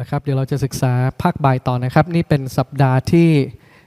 นะครับเดี๋ยวเราจะศึกษาภาคบ่ายต่อนะครับ นี่เป็นสัปดาห์ที่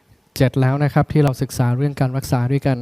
7 แล้วนะครับ ที่เราศึกษาเรื่องการรักษาด้วยกัน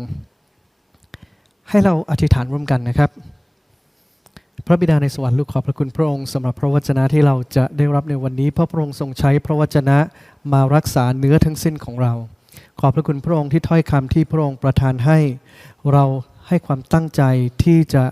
ให้เราอธิษฐานร่วมกันนะครับ พระบิดาในสวรรค์ลูกขอบพระคุณพระองค์สำหรับพระวจนะที่เราจะได้รับในวันนี้เพราะพระองค์ทรงใช้พระวจนะมารักษาเนื้อทั้งสิ้นของเรา ขอบพระคุณพระองค์ที่ถ้อยคำที่พระองค์ประทานให้ เราให้ความตั้งใจที่จะ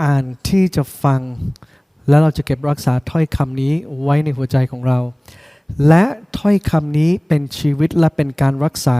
อ่านที่จะฟัง แล้วเราจะเก็บรักษาถ้อยคำนี้ไว้ในหัวใจของเรา และถ้อยคำนี้เป็นชีวิตและเป็นการรักษา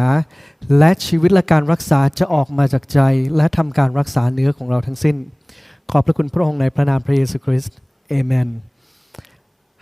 และชีวิตและการรักษาจะออกมาจากใจ และทำการรักษาเนื้อของเราทั้งสิ้น ขอบพระคุณพระองค์ในพระนามพระเยซูคริสต์เอเมน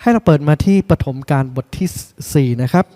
ให้เราเปิดมาที่ปฐมการบทที่ 4 นะครับ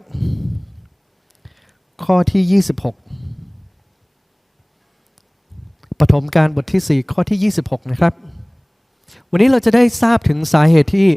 ข้อที่ 26ปฐมการบทที่ 4 ข้อที่ 26 นะครับ วันนี้เราจะได้ทราบถึงสาเหตุที่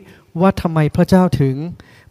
ว่าทำไมพระเจ้าถึง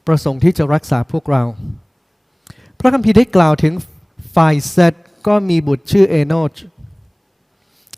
ประสงค์ที่จะรักษาพวกเรา พระคัมภีร์ได้กล่าวถึงฝ่ายเซตก็มีบุตรชื่อเอโนช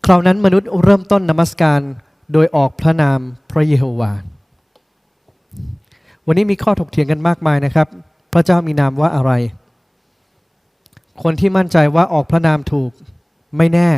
คราวนั้นมนุษย์เริ่มต้นนมัสการโดยออกพระนามพระเยโฮวา วันนี้มีข้อถกเถียงกันมากมายนะครับ พระเจ้ามีนามว่าอะไร คนที่มั่นใจว่าออกพระนามถูกไม่แน่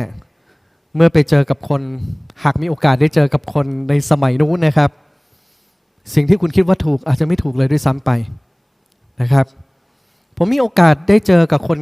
เมื่อไปเจอกับคน หากมีโอกาสได้เจอกับคนในสมัยนู้นนะครับ สิ่งที่คุณคิดว่าถูกอาจจะไม่ถูกเลยด้วยซ้ำไปนะครับ ผมมีโอกาสได้เจอกับคน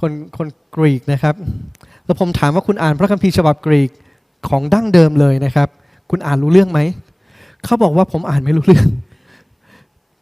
คนคนกรีกนะครับ แล้วผมถามว่าคุณอ่านพระคัมภีร์ฉบับกรีกของดั้งเดิมเลยนะครับ คุณอ่านรู้เรื่องไหม เขาบอกว่าผมอ่านไม่รู้เรื่อง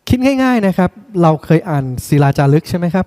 คิดง่าย ๆนะครับ เราเคยอ่านศิลาจารึกใช่ไหมครับ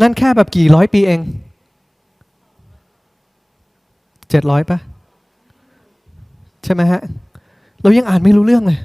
นั่นแค่แบบกี่ร้อยปีเอง เจ็ดร้อยปะใช่ไหมฮะ เรายังอ่านไม่รู้เรื่องเลย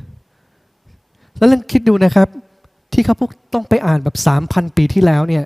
แล้วลองคิดดูนะครับ ที่เขาพวกต้องไปอ่านแบบสามพันปีที่แล้วเนี่ย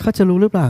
เขาจะรู้หรือเปล่า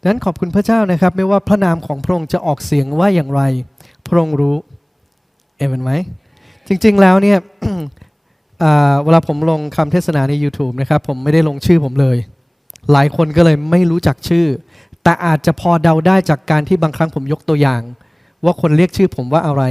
ดังนั้นขอบคุณพระเจ้านะครับ ไม่ว่าพระนามของพระองค์จะออกเสียงว่าอย่างไร พระองค์รู้เอเมนไหมจริง ๆ แล้วเนี่ยเวลาผมลงคำเทศนาใน YouTube นะครับ ผมไม่ได้ลงชื่อผมเลย หลายคนก็เลยไม่รู้จักชื่อ แต่อาจจะพอเดาได้จากการที่บางครั้งผมยกตัวอย่าง ว่าคนเรียกชื่อผมว่าอะไร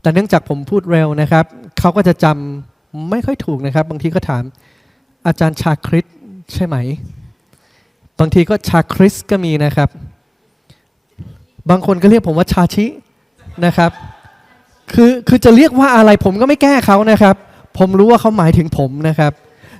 แต่เนื่องจากผมพูดเร็วนะครับ เขาก็จะจำไม่ค่อยถูกนะครับ บางทีก็ถาม อาจารย์ชาคริตใช่ไหม บางทีก็ชาคริสก็มีนะครับ บางคนก็เรียกผมว่าชาชินะครับ คือคือจะเรียกว่าอะไรผมก็ไม่แก้เขานะครับ ผมรู้ว่าเขาหมายถึงผมนะครับ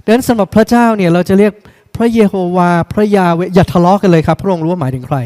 ดังนั้นสำหรับพระเจ้าเนี่ยเราจะเรียก พระเยโฮวา พระยาเวอย่าทะเลาะกันเลยครับ พระองค์รู้ว่าหมายถึงใคร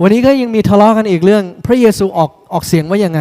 วันนี้ก็ยังมีทะเลาะกันอีกเรื่อง พระเยซูออกออกเสียงว่ายังไง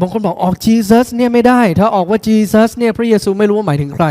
บางคนบอกออก Jesus เนี่ยไม่ได้ ถ้าออกว่า Jesus เนี่ยพระเยซูไม่รู้ว่าหมายถึงใคร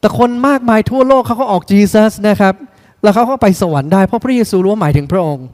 แต่คนมากมายทั่วโลกเขาก็ออก Jesus นะครับ แล้วเขาก็ไปสวรรค์ได้เพราะพระเยซูรู้ว่าหมายถึงพระองค์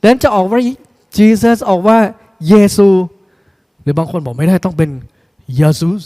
ดังนั้นจะออกว่า Jesus ออกว่าเยซู หรือบางคนบอกไม่ได้ต้องเป็นเยซูส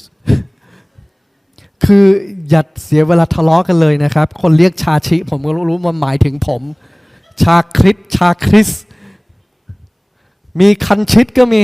คืออย่าเสียเวลาทะเลาะกันเลยนะครับ คนเรียกชาชิ ผมก็รู้ว่าหมายถึงผม ชาคริสชาคริส มีคันชิดก็มี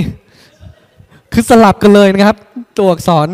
คือสลับกันเลยนะครับ ตัวอักษร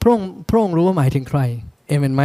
พระองค์พระองค์รู้ว่าหมายถึงใคร เอเมนไหม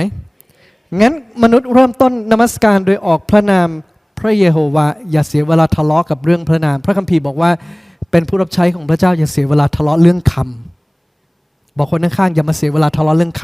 งั้นมนุษย์เริ่มต้นนมัสการโดยออกพระนามพระเยโฮวา อย่าเสียเวลาทะเลาะกับเรื่องพระนาม พระคัมภีร์บอกว่า เป็นผู้รับใช้ของพระเจ้าอย่าเสียเวลาทะเลาะเรื่องคำ บอกคนข้างๆอย่ามาเสียเวลาทะเลาะเรื่องค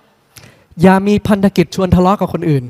ำอย่ามีพันธกิจชวนทะเลาะกับคนอื่น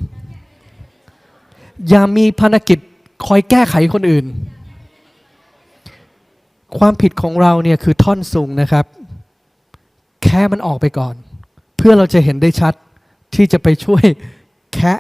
อย่ามีพันธกิจคอยแก้ไขคนอื่น ความผิดของเราเนี่ยคือท่อนสูงนะครับ แค่มันออกไปก่อน เพื่อเราจะเห็นได้ชัดที่จะไปช่วยแคะ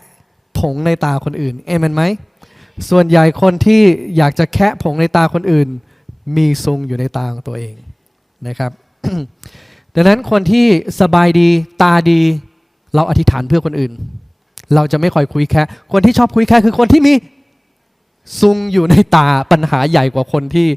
ผงในตาคนอื่น เอเมนไหม ส่วนใหญ่คนที่อยากจะแคะผงในตาคนอื่น มีซุงอยู่ในตาของตัวเองนะครับ ดังนั้นคนที่สบายดีตาดี เราอธิษฐานเพื่อคนอื่น เราจะไม่คอยคุยแค่ คนที่ชอบคุยแค่คือคนที่มีซุงอยู่ในตาปัญหาใหญ่กว่าคนที่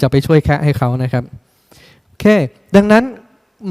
จะไปช่วยแค่ให้เขานะครับโอเค ดังนั้น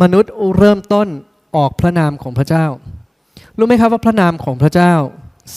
มนุษย์เริ่มต้นออกพระนามของพระเจ้า รู้ไหมครับว่าพระนามของพระเจ้า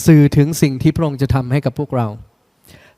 สื่อถึงสิ่งที่พระองค์จะทำให้กับพวกเรา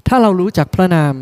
ถ้าเรารู้จักพระนาม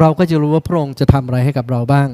เราก็จะรู้ว่าพระองค์จะทำอะไรให้กับเราบ้าง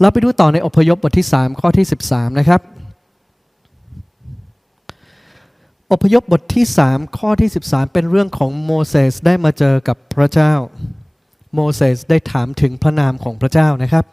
เราไปดูต่อในอพยพบทที่ 3 ข้อที่ 13 นะครับ อพยพบทที่ 3 ข้อที่ 13 เป็นเรื่องของโมเสสได้มาเจอกับพระเจ้า โมเสสได้ถามถึงพระนามของพระเจ้านะครับ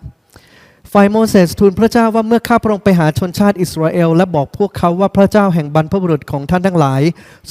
ฝ่ายโมเสสทูลพระเจ้าว่าเมื่อข้าพระองค์ไปหาชนชาติอิสราเอล และบอกพวกเขาว่าพระเจ้าแห่งบรรพบุรุษของท่านทั้งหลาย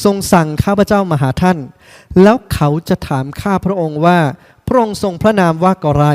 ทรงสั่งข้าพระเจ้ามาหาท่าน แล้วเขาจะถามข้าพระองค์ว่าพระองค์ทรงพระนามว่ากอะไร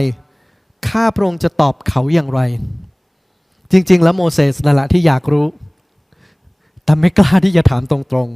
ข้าพระองค์จะตอบเขาอย่างไร จริง ๆ แล้วโมเสสนั่นแหละที่อยากรู้ แต่ไม่กล้าที่จะถามตรง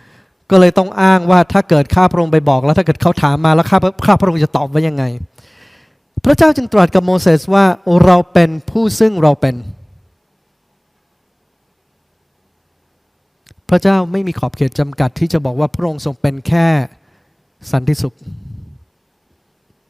ๆ ก็เลยต้องอ้างว่าถ้าเกิดข้าพระองค์ไปบอกแล้วถ้าเกิดเขาถามมาแล้วข้าพระข้าพระองค์จะตอบว่ายังไง พระเจ้าจึงตรัสกับโมเสสว่าเราเป็นผู้ซึ่งเราเป็น พระเจ้าไม่มีขอบเขตจำกัดที่จะบอกว่าพระองค์ทรงเป็นแค่สันติสุข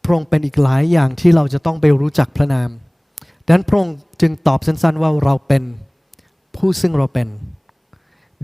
พระองค์เป็นอีกหลายอย่างที่เราจะต้องไปรู้จักพระนามดังนั้นพระองค์จึงตอบสั้นๆว่าเราเป็นผู้ซึ่งเราเป็น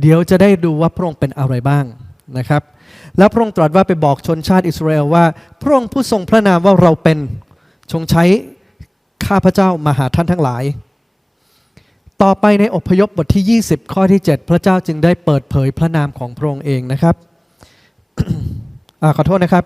เดี๋ยวจะได้ดูว่าพระองค์เป็นอะไรบ้างนะครับ แล้วพระองค์ตรัสว่าไปบอกชนชาติอิสราเอลว่า พระองค์ผู้ทรงพระนามว่าเราเป็นทรงใช้ข้าพเจ้ามาหาท่านทั้งหลาย ต่อไปในอพยพบทที่ 20 ข้อที่ 7 พระเจ้าจึงได้เปิดเผยพระนามของพระองค์เองนะครับอขอโทษนะครับ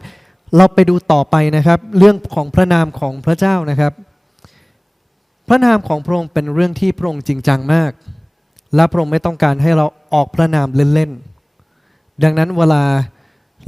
เราไปดูต่อไปนะครับ เรื่องของพระนามของพระเจ้านะครับ พระนามของพระองค์เป็นเรื่องที่พระองค์จริงจังมาก และพระองค์ไม่ต้องการให้เราออกพระนามเล่นๆดังนั้นเวลา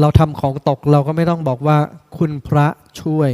เราทำของตกเราก็ไม่ต้องบอกว่าคุณพระช่วย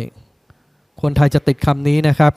คนไทยจะติดคำนี้นะครับ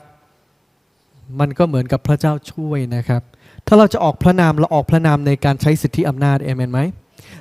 มันก็เหมือนกับพระเจ้าช่วยนะครับ ถ้าเราจะออกพระนามเราออกพระนามในการใช้สิทธิอำนาจเอเมนไหม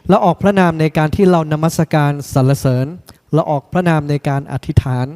เราออกพระนามในการที่เรานมัสการสรรเสริญ เราออกพระนามในการอธิษฐาน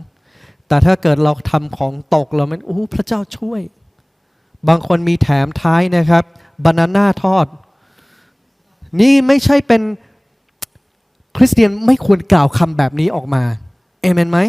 แต่ถ้าเกิดเราทำของตกเราไม่โอ้พระเจ้าช่วย บางคนมีแถมท้ายนะครับบานาน่าทอด นี่ไม่ใช่เป็นคริสเตียนไม่ควรกล่าวคำแบบนี้ออกมา เอเมนไหม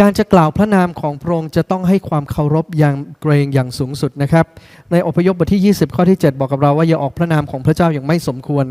การจะกล่าวพระนามของพระองค์จะต้องให้ความเคารพอย่างเกรงอย่างสูงสุดนะครับ ในอพยพบทที่ 20 ข้อที่ 7 บอกกับเราว่าอย่าออกพระนามของพระเจ้าอย่างไม่สมควร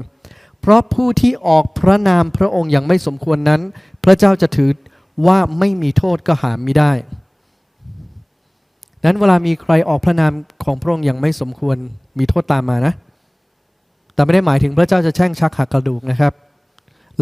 เพราะผู้ที่ออกพระนามพระองค์อย่างไม่สมควรนั้น พระเจ้าจะถือว่าไม่มีโทษก็หามมิได้ นั้นเวลามีใครออกพระนามของพระองค์อย่างไม่สมควรมีโทษตามมานะ แต่ไม่ได้หมายถึงพระเจ้าจะแช่งชักหักกระดูกนะครับ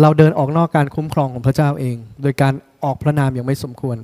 เราเดินออกนอกการคุ้มครองของพระเจ้าเอง โดยการออกพระนามอย่างไม่สมควร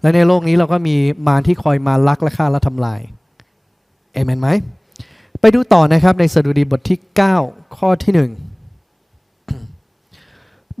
และในโลกนี้เราก็มีมารที่คอยมาลักและฆ่าและทำลายเอเมนไหม ไปดูต่อนะครับในสดุดีบทที่ 9 ข้อที่ 1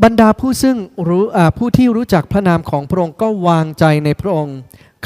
บรรดาผู้ซึ่งรู้ผู้ที่รู้จักพระนามของพระองค์ก็วางใจในพระองค์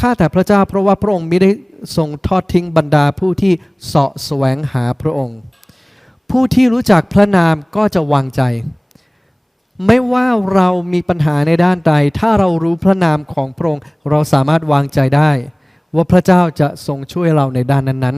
ข้าแต่พระเจ้าเพราะว่าพระองค์ไม่ได้ทรงทอดทิ้งบรรดาผู้ที่เสาะแสวงหาพระองค์ ผู้ที่รู้จักพระนามก็จะวางใจ ไม่ว่าเรามีปัญหาในด้านใด ถ้าเรารู้พระนามของพระองค์เราสามารถวางใจได้ ว่าพระเจ้าจะทรงช่วยเราในด้านนั้น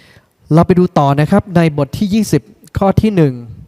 ๆ เราไปดูต่อนะครับในบทที่ 20 ข้อที่ 1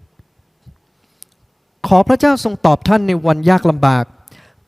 ขอพระเจ้าทรงตอบท่านในวันยากลำบาก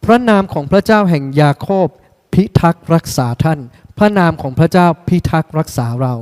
พระนามของพระเจ้าแห่งยาโคบพิทักษ์รักษาท่าน พระนามของพระเจ้าพิทักษ์รักษาเรา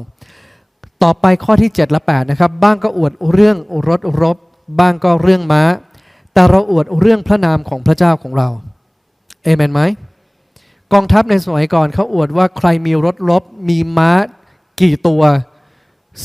ต่อไปข้อที่ 7 และ8นะครับ บ้างก็อวดเรื่องรถรบ บ้างก็เรื่องม้า แต่เราอวดเรื่องพระนามของพระเจ้าของเรา เอเมนไหม กองทัพในสมัยก่อนเขาอวดว่าใครมีรถรบ มีม้ากี่ตัว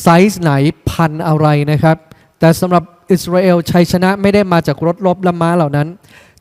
ไซส์ไหนพันอะไรนะครับ แต่สำหรับ อิสราเอลชัยชนะไม่ได้มาจากรถรบและม้าเหล่านั้น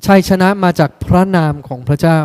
ชัยชนะมาจากพระนามของพระเจ้า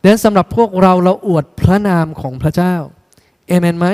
ดังนั้นสำหรับพวกเราเราอวดพระนามของพระเจ้าเอเมนไหม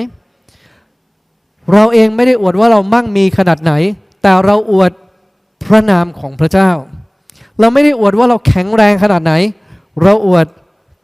เราเองไม่ได้อวดว่าเรามั่งมีขนาดไหน แต่เราอวดพระนามของพระเจ้า เราไม่ได้อวดว่าเราแข็งแรงขนาดไหน เราอวด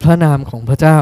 พระนามของพระเจ้า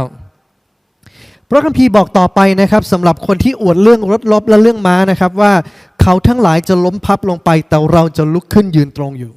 ระคัมภีร์บอกต่อไปนะครับสำหรับคนที่อวดเรื่องรถลบและเรื่องม้านะครับ ว่าเขาทั้งหลายจะล้มพับลงไป แต่เราจะลุกขึ้นยืนตรงอยู่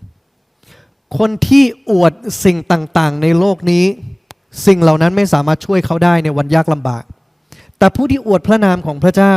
คนที่อวดสิ่งต่างๆ ในโลกนี้ สิ่งเหล่านั้นไม่สามารถช่วยเขาได้ในวันยากลำบาก แต่ผู้ที่อวดพระนามของพระเจ้า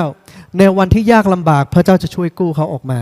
ในวันที่ยากลำบาก พระเจ้าจะช่วยกู้เขาออกมา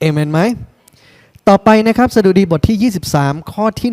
เอเมนไหมต่อไปนะครับสดุดีบทที่ 23 ข้อที่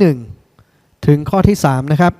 1 ถึงข้อที่3นะครับ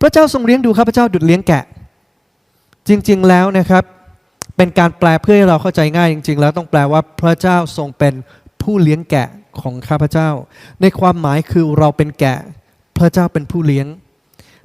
พระเจ้าทรงเลี้ยงดูข้าพเจ้าดุดเลี้ยงแกะ จริงๆแล้วนะครับ เป็นการแปลเพื่อให้เราเข้าใจง่ายจริง ๆ แล้วต้องแปลว่าพระเจ้าทรงเป็นผู้เลี้ยงแกะของข้าพเจ้า ในความหมายคือเราเป็นแกะ พระเจ้าเป็นผู้เลี้ยง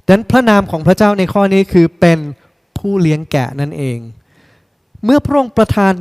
ดังนั้นพระนามของพระเจ้าในข้อนี้คือเป็นผู้เลี้ยงแกะนั่นเอง เมื่อพระองค์ประทาน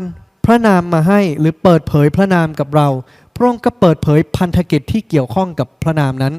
พระนามมาให้หรือเปิดเผยพระนามกับเรา พระองค์ก็เปิดเผยพันธกิจที่เกี่ยวข้องกับพระนามนั้น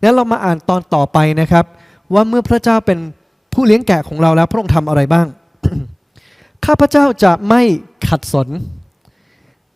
แล้วเรามาอ่านตอนต่อไปนะครับ ว่าเมื่อพระเจ้าเป็น ผู้เลี้ยงแกะของเราแล้วพระองค์ทำอะไรบ้าง ข้าพเจ้าจะไม่ขัดสน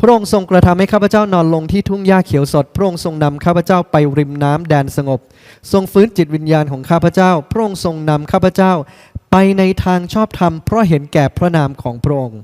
พระองค์ทรงกระทำให้ข้าพเจ้านอนลงที่ทุ่งหญ้าเขียวสด พระองค์ทรงนำข้าพเจ้าไปริมน้ำแดนสงบ ทรงฟื้นจิตวิญญาณของข้าพเจ้า พระองค์ทรงนำข้าพเจ้าไปในทางชอบธรรม เพราะเห็นแก่พระนามของพระองค์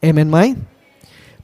เอเมนไหม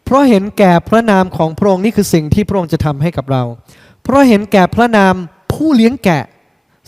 เพราะเห็นแก่พระนามของพระองค์นี่คือสิ่งที่พระองค์จะทำให้กับเรา เพราะเห็นแก่พระนามผู้เลี้ยงแกะ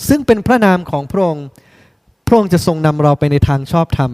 ซึ่งเป็นพระนามของพระองค์ พระองค์จะทรงนำเราไปในทางชอบธรรม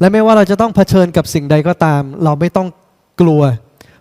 และไม่ว่าเราจะต้องเผชิญกับสิ่งใดก็ตาม เราไม่ต้องกลัว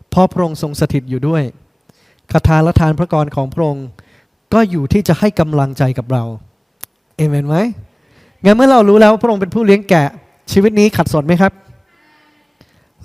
เพราะพระองค์ทรงสถิตอยู่ด้วยคาถาและทานพระกรของพระองค์ก็อยู่ที่จะให้กำลังใจกับเราเอเมนไหมงั้นเมื่อเรารู้แล้วว่าพระองค์เป็นผู้เลี้ยงแกะ ชีวิตนี้ขัดสนไหมครับ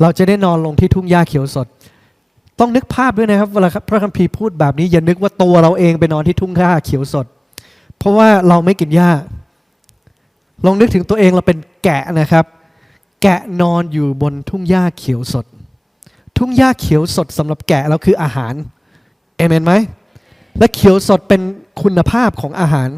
เราจะได้นอนลงที่ทุ่งหญ้าเขียวสด ต้องนึกภาพด้วยนะครับเวลาพระคัมภีร์พูดแบบนี้อย่านึกว่าตัวเราเองไปนอนที่ทุ่งหญ้าเขียวสด เพราะว่าเราไม่กินหญ้า ลองนึกถึงตัวเองเราเป็นแกะนะครับ แกะนอนอยู่บนทุ่งหญ้าเขียวสด ทุ่งหญ้าเขียวสดสำหรับแกะเราคืออาหารเอเมนไหมและเขียวสดเป็นคุณภาพของอาหาร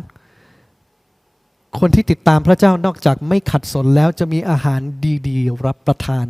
คนที่ติดตามพระเจ้านอกจากไม่ขัดสนแล้วจะมีอาหารดีๆ รับประทาน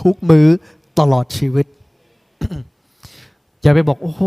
ทุกมื้อตลอดชีวิต อย่าไปบอก โอ้โห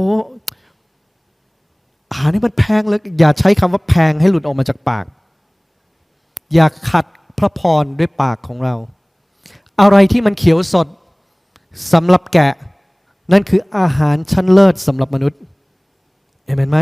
อาหารนี่มันแพงเลยอย่าใช้คำว่าแพงให้หลุดออกมาจากปาก อย่าขัดพระพรด้วยปากของเรา อะไรที่มันเขียวสดสำหรับแกะ นั่นคืออาหารชั้นเลิศสำหรับมนุษย์เอเมนไหม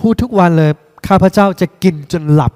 พูดทุกวันเลย ข้าพเจ้าจะกินจนหลับ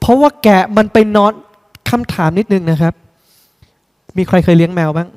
เพราะว่าแกะมันไปนอนคำถามนิดนึงนะครับ มีใครเคยเลี้ยงแมวบ้าง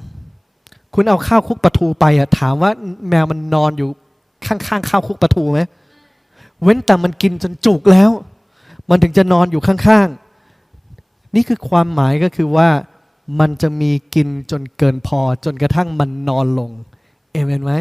คุณเอาข้าวคุกปลาทูไปอะถามว่าแมวมันนอนอยู่ข้างๆข้าวคุกปลาทูไหมเว้นแต่มันกินจนจุกแล้ว มันถึงจะนอนอยู่ข้างๆ นี่คือความหมายก็คือว่ามันจะมีกินจนเกินพอจนกระทั่งมันนอนลง เอเมนไหม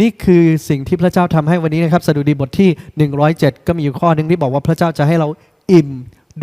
นี่คือสิ่งที่พระเจ้าทำให้วันนี้นะครับสดุดีบทที่ 107 ก็มีอยู่ข้อหนึ่งที่บอกว่าพระเจ้าจะให้เราอิ่ม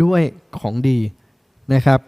ด้วยของดีนะครับ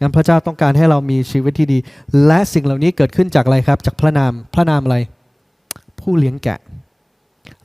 งั้นพระเจ้าต้องการให้เรามีชีวิตที่ดี และสิ่งเหล่านี้เกิดขึ้นจากอะไรครับ จากพระนามพระนามอะไร ผู้เลี้ยงแกะ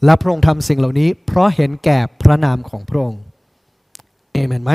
และพระองค์ทำสิ่งเหล่านี้ เพราะเห็นแก่พระนามของพระองค์ เอเมนไหม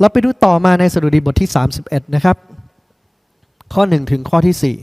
เราไปดูต่อมาในสดุดีบทที่ 31 นะครับ ข้อ 1 ถึงข้อที่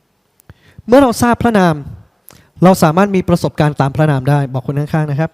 4 เมื่อเราทราบพระนาม เราสามารถมีประสบการณ์ตามพระนามได้ บอกคนข้างๆนะครับ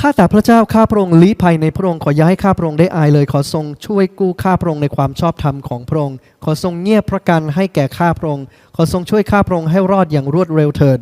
ข้าแต่พระเจ้าข้าพระองค์ลี้ภัยในพระองค์ขอย่าให้ข้าพระองค์ได้อายเลย ขอทรงช่วยกู้ข้าพระองค์ในความชอบธรรมของพระองค์ขอทรงเงียบพระกันให้แก่ข้าพระองค์ขอทรงช่วยข้าพระองค์ให้รอดอย่างรวดเร็วเถิด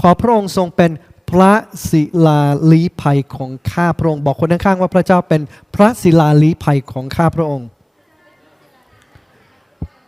ขอพระองค์ทรงเป็นพระศิลาลีภัยของข้าพระองค์ บอกคนข้างๆว่าพระเจ้าเป็นพระศิลาลีภัยของข้าพระองค์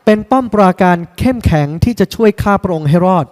เป็นป้อมปราการเข้มแข็งที่จะช่วยข้าพระองค์ให้รอด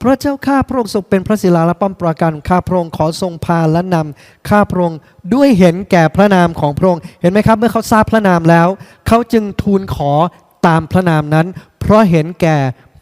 พระเจ้าข้าพระองค์ทรงเป็นพระศิลาและป้อมปราการข้าพระองค์ขอทรงพาและนำข้าพระองค์ด้วยเห็นแก่พระนามของพระองค์ เห็นไหมครับ เมื่อเขาทราบพระนามแล้ว เขาจึงทูลขอ ตามพระนามนั้น เพราะเห็นแก่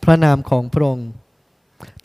พระนามของพระองค์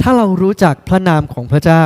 ถ้าเรารู้จักพระนามของพระเจ้า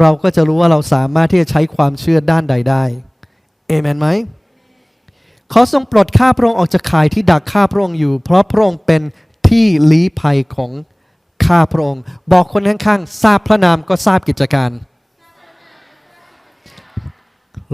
เราก็จะรู้ว่าเราสามารถที่จะใช้ความเชื่อด้านใดได้เอเมนไหมขอทรงปลดข้าพระองค์ออกจากข่ายที่ดักข้าพระองค์อยู่ เพราะพระองค์เป็นที่ลี้ภัยของข้าพระองค์ บอกคนข้างๆทราบพระนามก็ทราบกิจการ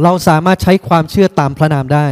เราสามารถใช้ความเชื่อตามพระนามได้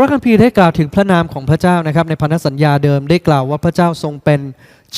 ระคัมภีร์ได้กล่าวถึงพระนามของพระเจ้านะครับ ในพันธสัญญาเดิมได้กล่าวว่าพระเจ้าทรงเป็น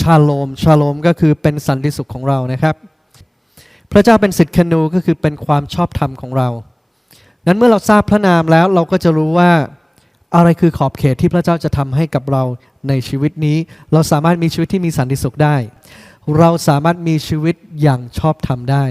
ชาโลม ชาโลมก็คือเป็นสันติสุขของเรานะครับ พระเจ้าเป็นสิทธิ์คนูก็คือเป็นความชอบธรรมของเรา นั้นเมื่อเราทราบพระนามแล้วเราก็จะรู้ว่าอะไรคือขอบเขตที่พระเจ้าจะทำให้กับเราในชีวิตนี้ เราสามารถมีชีวิตที่มีสันติสุขได้ เราสามารถมีชีวิตอย่างชอบธรรมได้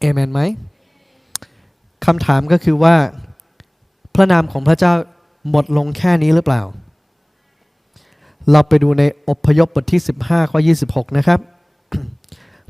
เอเมนไหมคำถามก็คือว่า พระนามของพระเจ้า หมดลงแค่นี้หรือเปล่า เราไปดูในอพยพบทที่ 15 ข้อ 26 นะครับ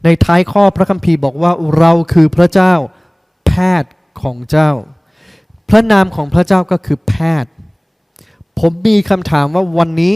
ในท้ายข้อพระคัมภีร์บอกว่าเราคือพระเจ้าแพทย์ของเจ้า พระนามของพระเจ้าก็คือแพทย์ ผมมีคำถามว่าวันนี้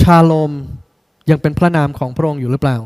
ชาโลมยังเป็นพระนามของพระองค์อยู่หรือเปล่า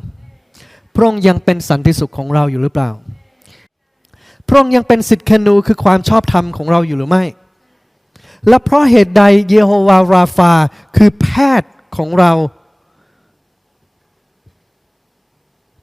พระองค์ยังเป็นสันติสุขของเราอยู่หรือเปล่า พระองค์ยังเป็นสิทธิคนูคือความชอบธรรมของเราอยู่หรือไม่ และเพราะเหตุใดเยโฮวาราฟาคือแพทย์ของเรา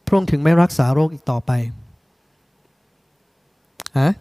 พระองค์ถึงไม่รักษาโรคอีกต่อไปฮะ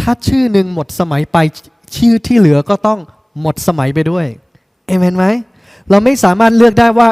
ถ้าชื่อหนึ่งหมดสมัยไปชื่อที่เหลือก็ต้องหมดสมัยไปด้วย เอเมนไหม เราไม่สามารถเลือกได้ว่า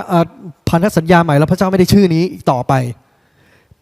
พันธสัญญาใหม่แล้วพระเจ้าไม่ได้ชื่อนี้อีกต่อไป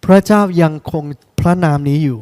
พระเจ้ายังคงพระนามนี้อยู่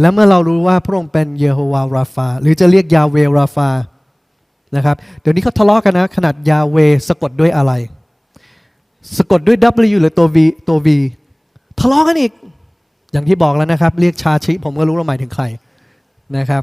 และเมื่อเรารู้ว่าพระองค์เป็นเยโฮวาห์ราฟา หรือจะเรียกยาเวราฟานะครับเดี๋ยวนี้เขาทะเลาะกันนะขนาดยาเวสะกดด้วยอะไร สะกดด้วย W หรือตัว V ตัว V ทะเลาะกันอีก อย่างที่บอกแล้วนะครับ เรียกชาชิ ผมก็รู้เราหมายถึงใครนะครับ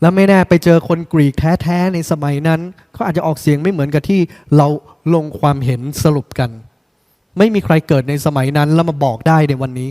แล้วไม่แน่ไปเจอคนกรีกแท้ๆในสมัยนั้นเขาอาจจะออกเสียงไม่เหมือนกับที่เราลงความเห็นสรุปกัน ไม่มีใครเกิดในสมัยนั้นแล้วมาบอกได้ในวันนี้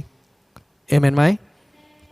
เอเมนไหม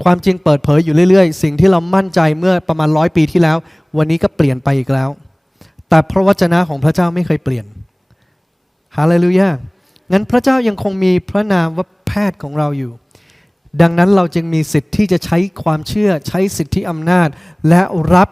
ความจริงเปิดเผยอยู่เรื่อย ๆ สิ่งที่เรามั่นใจเมื่อประมาณร้อยปีที่แล้ว วันนี้ก็เปลี่ยนไปอีกแล้ว แต่พระวจนะของพระเจ้าไม่เคยเปลี่ยน ฮาเลลูยา งั้นพระเจ้ายังคงมีพระนามว่าแพทย์ของเราอยู่ ดังนั้นเราจึงมีสิทธิ์ที่จะใช้ความเชื่อ ใช้สิทธิอำนาจ และรับ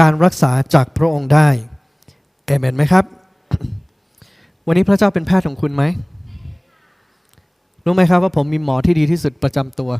การรักษาจากพระองค์ได้เอเมนไหมครับ วันนี้พระเจ้าเป็นแพทย์ของคุณไหม รู้ไหมครับว่าผมมีหมอที่ดีที่สุดประจำตัว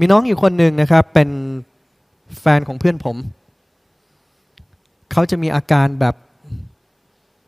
มีน้องอยู่คนหนึ่งนะครับ เป็นแฟนของเพื่อนผม เขาจะมีอาการแบบ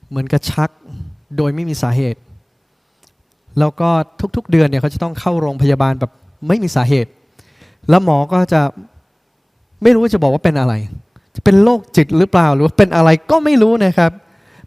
เหมือนกระชักโดยไม่มีสาเหตุ แล้วก็ทุกๆเดือนเนี่ยเขาจะต้องเข้าโรงพยาบาลแบบไม่มีสาเหตุ แล้วหมอก็จะไม่รู้จะบอกว่าเป็นอะไร จะเป็นโรคจิตหรือเปล่าหรือว่าเป็นอะไรก็ไม่รู้นะครับ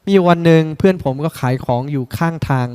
มีวันหนึ่งเพื่อนผมก็ขายของอยู่ข้างทาง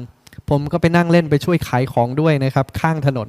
ผมก็ไปนั่งเล่นไปช่วยขายของด้วยนะครับ ข้างถนน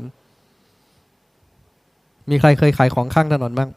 มีใครเคยขายของข้างถนนบ้าง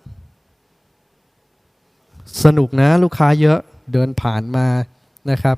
สนุกนะลูกค้าเยอะเดินผ่านมานะครับ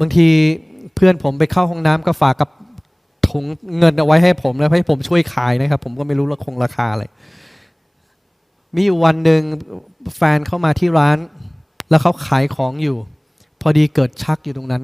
บางทีเพื่อนผมไปเข้าห้องน้ำก็ฝากกับถุงเงินเอาไว้ให้ผมแล้วให้ผมช่วยขายนะครับ ผมก็ไม่รู้ราคงราคาอะไรมีอยู่วันหนึ่งแฟนเข้ามาที่ร้าน แล้วเขาขายของอยู่ พอดีเกิดชักอยู่ตรงนั้น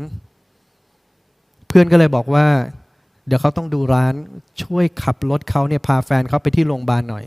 เพื่อนก็เลยบอกว่า เดี๋ยวเขาต้องดูร้านช่วยขับรถเขาเนี่ยพาแฟนเขาไปที่โรงพยาบาลหน่อย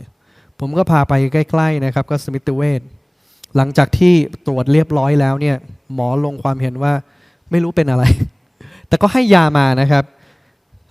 ผมก็พาไปใกล้ ๆนะครับ ก็สมิติเวชหลังจากที่ตรวจเรียบร้อยแล้วเนี่ยหมอลงความเห็นว่าไม่รู้เป็นอะไร แต่ก็ให้ยามานะครับ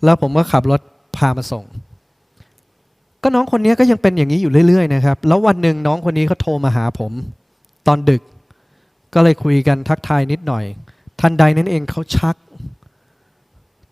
แล้วผมก็ขับรถพามาส่ง ก็น้องคนนี้ก็ยังเป็นอย่างนี้อยู่เรื่อยๆนะครับ แล้ววันหนึ่งน้องคนนี้เขาโทรมาหาผม ตอนดึก ก็เลยคุยกันทักทายนิดหน่อย ทันใดนั้นเองเขาชัก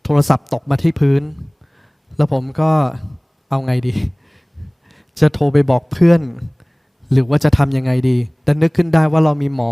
ทรศัพท์ตกมาที่พื้น แล้วผมก็เอาไงดี จะโทรไปบอกเพื่อน หรือว่าจะทำยังไงดีแต่นึกขึ้นได้ว่าเรามีหมอ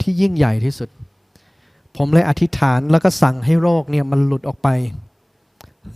ที่ยิ่งใหญ่ที่สุด ผมเลยอธิษฐานแล้วก็สั่งให้โรคเนี่ยมันหลุดออกไป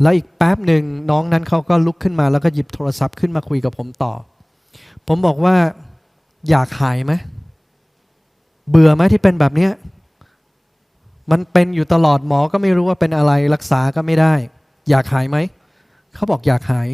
แล้วอีกแป๊บหนึ่งน้องนั้นเขาก็ลุกขึ้นมา แล้วก็หยิบโทรศัพท์ขึ้นมาคุยกับผมต่อ ผมบอกว่าอยากหายไหมเบื่อไหมที่เป็นแบบเนี้ย มันเป็นอยู่ตลอดหมอก็ไม่รู้ว่าเป็นอะไรรักษาก็ไม่ได้ อยากหายไหม เขาบอกอยากหาย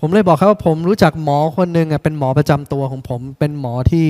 ผมเลยบอกเขาว่าผมรู้จักหมอคนหนึ่งอะเป็นหมอประจำตัวของผม เป็นหมอที่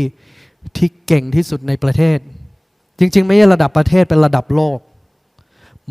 ที่เก่งที่สุดในประเทศ จริง ๆ ไม่ใช่ระดับประเทศเป็นระดับโลก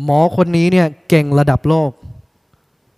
หมอคนนี้เนี่ยเก่งระดับโลก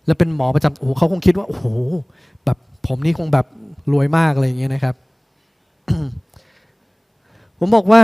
และเป็นหมอประจำโอ้โหเขาคงคิดว่าโอ้โหแบบผมนี่คงแบบรวยมากอะไรอย่างเงี้ยนะครับ ผมบอกว่า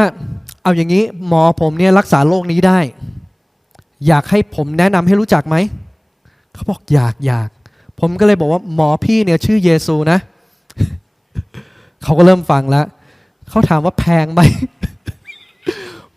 เอาอย่างนี้หมอผมเนี่ยรักษาโรคนี้ได้ อยากให้ผมแนะนำให้รู้จักไหม เขาบอกอยากอยาก ผมก็เลยบอกว่าหมอพี่เนี่ยชื่อเยซูนะ เขาก็เริ่มฟังแล้วเขาถามว่าแพงไหม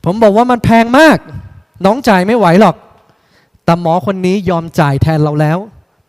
ผมบอกว่ามันแพงมาก น้องจ่ายไม่ไหวหรอก แต่หมอคนนี้ยอมจ่ายแทนเราแล้ว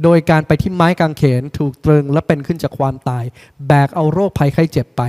โดยการไปที่ไม้กางเขนถูกตรึงและเป็นขึ้นจากความตาย แบกเอาโรคภัยไข้เจ็บไป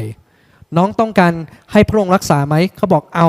น้องต้องการให้พระองค์รักษาไหมเขาบอกเอา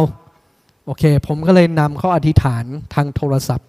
โอเค ผมก็เลยนำเขาอธิษฐานทางโทรศัพท์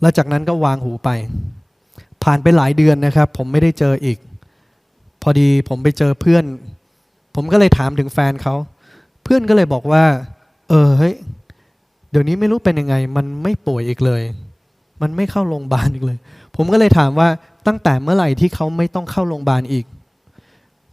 แล้วจากนั้นก็วางหูไป ผ่านไปหลายเดือนนะครับ ผมไม่ได้เจออีก พอดีผมไปเจอเพื่อน ผมก็เลยถามถึงแฟนเขาเพื่อนก็เลยบอกว่า เออเฮ้ยเดี๋ยวนี้ไม่รู้เป็นยังไง มันไม่ป่วยอีกเลย มันไม่เข้าโรงพยาบาลอีกเลย ผมก็เลยถามว่าตั้งแต่เมื่อไหร่ที่เขาไม่ต้องเข้าโรงพยาบาลอีก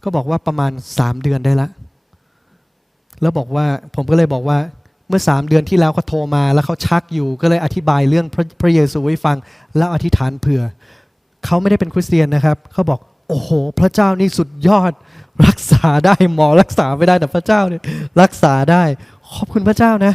ก็บอกว่าประมาณสามเดือนได้ละ แล้วบอกว่าผมก็เลยบอกว่าเมื่อสามเดือนที่แล้วเขาโทรมาแล้วเขาชักอยู่ ก็เลยอธิบายเรื่องพระพระเยซูให้ฟัง แล้วอธิษฐานเผื่อเขาไม่ได้เป็นคริสเตียนนะครับเขาบอกโอ้โห พระเจ้านี่สุดยอด รักษาได้หมอรักษาไม่ได้แต่พระเจ้าเนี่ยรักษาได้ ขอบคุณพระเจ้านะ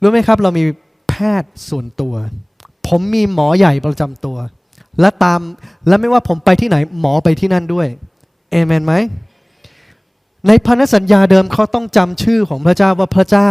รู้ไหมครับ เรามีแพทย์ส่วนตัว ผมมีหมอใหญ่ประจำตัว และตามและไม่ว่าผมไปที่ไหนหมอไปที่นั่นด้วย เอเมนไหม ในพันธสัญญาเดิมเขาต้องจำชื่อของพระเจ้าว่าพระเจ้า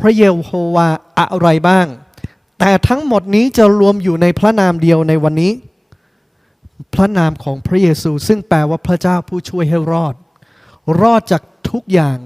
พระเยโฮวาอะไรบ้าง แต่ทั้งหมดนี้จะรวมอยู่ในพระนามเดียวในวันนี้ พระนามของพระเยซู ซึ่งแปลว่าพระเจ้าผู้ช่วยให้รอด รอดจากทุกอย่าง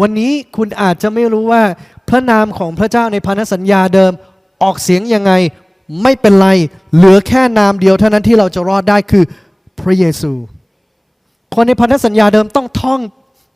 วันนี้คุณอาจจะไม่รู้ว่า พระนามของพระเจ้าในพันธสัญญาเดิมออกเสียงยังไงไม่เป็นไร เหลือแค่นามเดียวเท่านั้นที่เราจะรอดได้คือพระเยซู คนในพันธสัญญาเดิมต้องท่อง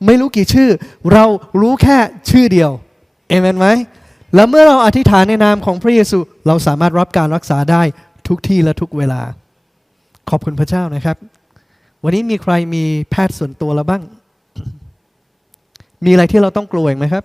ไม่รู้กี่ชื่อ เรารู้แค่ชื่อเดียวเอเมนไหมแล้วเมื่อเราอธิษฐานในนามของพระเยซู เราสามารถรับการรักษาได้ทุกที่และทุกเวลา ขอบคุณพระเจ้านะครับ วันนี้มีใครมีแพทย์ส่วนตัวแล้วบ้าง มีอะไรที่เราต้องกลัวอีกไหมครับ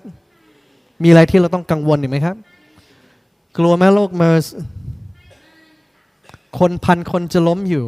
มีอะไรที่เราต้องกังวลอีกไหมครับ กลัวไหมโรคเมอร์สคนพันคนจะล้มอยู่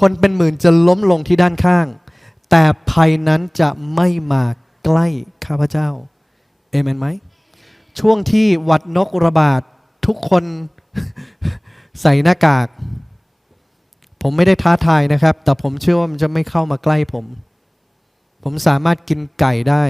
คนเป็นหมื่นจะล้มลงที่ด้านข้าง แต่ภัยนั้นจะไม่มาใกล้ข้าพเจ้า เอเมนไหม ช่วงที่หวัดนกระบาดทุกคนใส่หน้ากาก ผมไม่ได้ท้าทายนะครับ แต่ผมเชื่อว่ามันจะไม่เข้ามาใกล้ผม ผมสามารถกินไก่ได้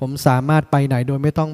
ผมสามารถไปไหนโดยไม่ต้อง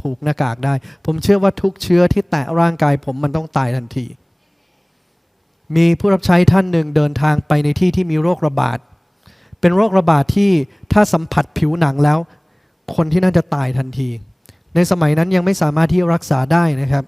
ผูกหน้ากากได้ ผมเชื่อว่าทุกเชื้อที่แตะร่างกายผมมันต้องตายทันที มีผู้รับใช้ท่านหนึ่งเดินทางไปในที่ที่มีโรคระบาด เป็นโรคระบาดที่ถ้าสัมผัสผิวหนังแล้ว คนที่นั่นจะตายทันที ในสมัยนั้นยังไม่สามารถที่รักษาได้นะครับ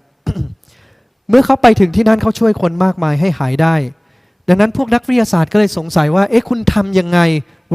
เมื่อเขาไปถึงที่นั่นเขาช่วยคนมากมายให้หายได้ ดังนั้นพวกนักวิทยาศาสตร์ก็เลยสงสัยว่า เอ๊ะคุณทำยังไง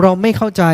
เราไม่เข้าใจ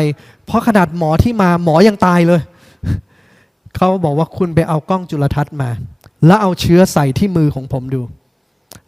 เพราะขนาดหมอที่มาหมอยังตายเลย เขาบอกว่าคุณไปเอากล้องจุลทรรศน์มา แล้วเอาเชื้อใส่ที่มือของผมดู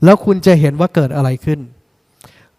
แล้วคุณจะเห็นว่าเกิดอะไรขึ้น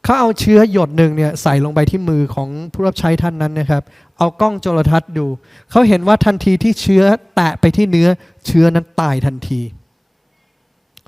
เขาเอาเชื้อหยดหนึ่งเนี่ยใส่ลงไปที่มือของผู้รับใช้ท่านนั้นนะครับ เอากล้องจุลทรรศน์ดู เขาเห็นว่าทันทีที่เชื้อแตะไปที่เนื้อเชื้อนั้นตายทันที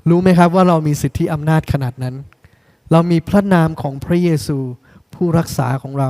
รู้ไหมครับว่าเรามีสิทธิอำนาจขนาดนั้น เรามีพระนามของพระเยซูผู้รักษาของเรา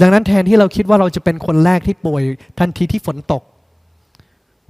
ดังนั้นแทนที่เราคิดว่าเราจะเป็นคนแรกที่ป่วย ทันทีที่ฝนตก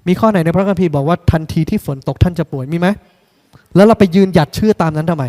มีข้อไหนในพระคัมภีร์บอกว่าทันทีที่ฝนตกท่านจะป่วยมีไหมแล้วเราไปยืนหยัดเชื่อตามนั้นทำไม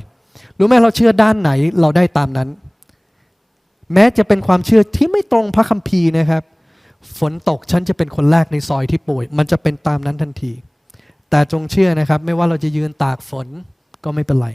รู้ไหมเราเชื่อด้านไหนเราได้ตามนั้น แม้จะเป็นความเชื่อที่ไม่ตรงพระคัมภีร์นะครับ ฝนตกฉันจะเป็นคนแรกในซอยที่ป่วย มันจะเป็นตามนั้นทันที แต่จงเชื่อนะครับ ไม่ว่าเราจะยืนตากฝนก็ไม่เป็นไร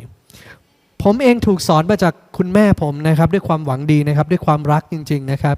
ผมเองถูกสอนมาจากคุณแม่ผมนะครับ ด้วยความหวังดีนะครับ ด้วยความรักจริง ๆนะครับ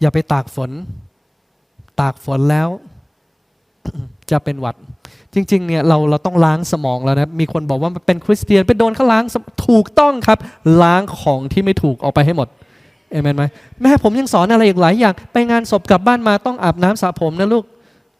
อย่าไปตากฝน ตากฝนแล้ว จะเป็นหวัด จริงๆเนี่ยเราเราต้องล้างสมองแล้วนะมีคนบอกว่าเป็นคริสเตียนไปโดนเขาล้างถูกต้องครับ ล้างของที่ไม่ถูกออกไปให้หมดเอเมนไหมแม่ผมยังสอนอะไรอีกหลายอย่าง ไปงานศพกลับบ้านมาต้องอาบน้ำสระผมนะลูก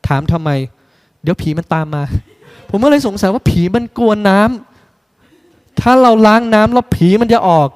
ถามทำไม เดี๋ยวผีมันตามมา ผมก็เลยสงสัยว่าผีมันกวนน้ำถ้าเราล้างน้ำแล้วผีมันจะออก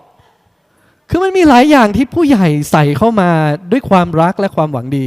คือมันมีหลายอย่างที่ผู้ใหญ่ใส่เข้ามาด้วยความรักและความหวังดี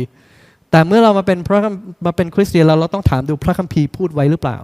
แต่เมื่อเรามาเป็นพระมาเป็นคริสเตียนเราเราต้องถามดูพระคัมภีร์พูดไว้หรือเปล่า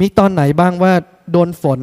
มีตอนไหนบ้างว่าโดนฝน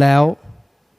แล้ว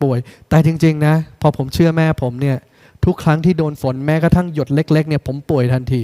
ป่วย แต่จริง ๆ นะ พอผมเชื่อแม่ผมเนี่ย ทุกครั้งที่โดนฝนแม้กระทั่งหยดเล็ก ๆ เนี่ยผมป่วยทันที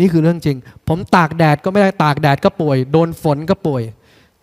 นี่คือเรื่องจริง ผมตากแดดก็ไม่ได้ตากแดดก็ป่วย โดนฝนก็ป่วย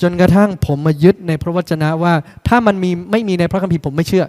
จนกระทั่งผมมายึดในพระวจนะว่า ถ้ามันมีไม่มีในพระคัมภีร์ผมไม่เชื่อ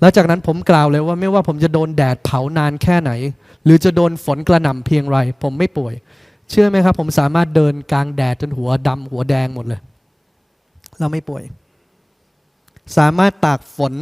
แล้วจากนั้นผมกล่าวเลยว่าไม่ว่าผมจะโดนแดดเผานานแค่ไหน หรือจะโดนฝนกระหน่ำเพียงไร ผมไม่ป่วย เชื่อไหมครับ ผมสามารถเดินกลางแดดจนหัวดำหัวแดงหมดเลย เราไม่ป่วย สามารถตากฝน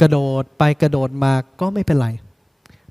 กระโดดไปกระโดดมาก็ไม่เป็นไร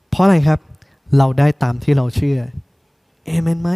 เพราะอะไรครับ เราได้ตามที่เราเชื่อเอเมนไหม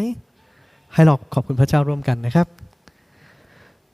ให้เราขอบคุณพระเจ้าร่วมกันนะครับ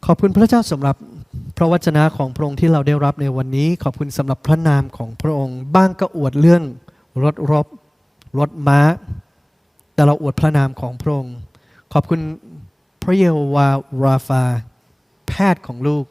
ขอบคุณพระเจ้าสำหรับพระวจนะของพระองค์ที่เราได้รับในวันนี้ ขอบคุณสำหรับพระนามของพระองค์ บ้างก็อวดเรื่อง รถรบ รถม้า แต่เราอวดพระนามของพระองค์ ขอบคุณพระเยโฮวาราฟา แพทย์ของลูก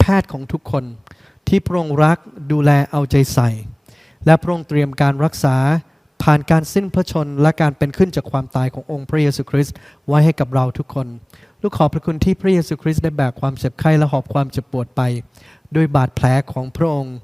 แพทย์ของทุกคน ที่พระองค์รักดูแลเอาใจใส่ และพระองค์เตรียมการรักษาผ่านการสิ้นพระชนและการเป็นขึ้นจากความตายขององค์พระเยซูคริสต์ไว้ให้กับเราทุกคน ลูกขอบพระคุณที่พระเยซูคริสต์ได้แบกความเจ็บไข้และหอบความเจ็บปวดไป ด้วยบาดแผลของพระองค์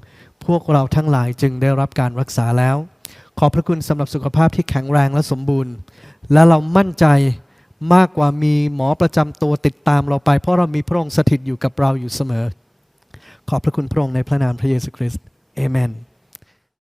พวกเราทั้งหลายจึงได้รับการรักษาแล้ว ขอพระคุณสำหรับสุขภาพที่แข็งแรงและสมบูรณ์ และเรามั่นใจมากกว่ามีหมอประจำตัวติดตามเราไป เพราะเรามีพระองค์สถิตอยู่กับเราอยู่เสมอ ขอบพระคุณพระองค์ในพระนามพระเยซูคริสต์เอเมน